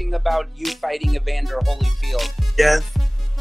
something about you fighting Evander Holyfield. Yes.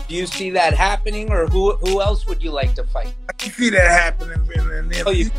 Do you see that happening, or who who else would you like to fight? I can see that happening in, Oh, you-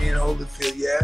in Holyfield, yeah.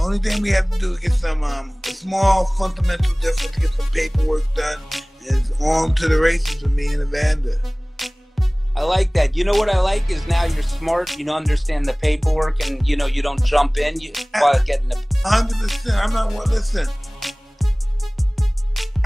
Only thing we have to do is get some um, a small fundamental difference, get some paperwork done, is on to the races with me and Evander. I like that. You know what I like is now you're smart. You know, understand the paperwork, and you know you don't jump in you, while getting the. hundred percent. I'm not. Well, listen,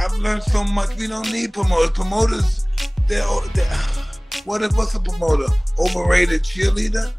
I've learned so much. We don't need promoters. Promoters, they're, they're what if what's a promoter? Overrated cheerleader.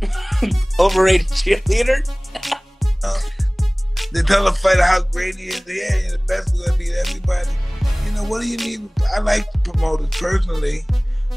Overrated cheerleader. Uh, they tell a fighter how great he is. Yeah, you're the best. We're gonna beat everybody. You know what do you need? I like promoters personally,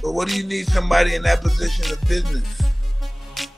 but what do you need somebody in that position of business?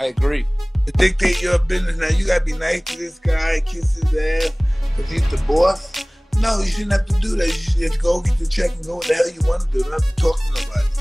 I agree. to dictate your business. Now you gotta be nice to this guy, kiss his ass, cause he's the boss. No, you shouldn't have to do that. You should just go get the check and go what the hell you want to do. To talk to nobody.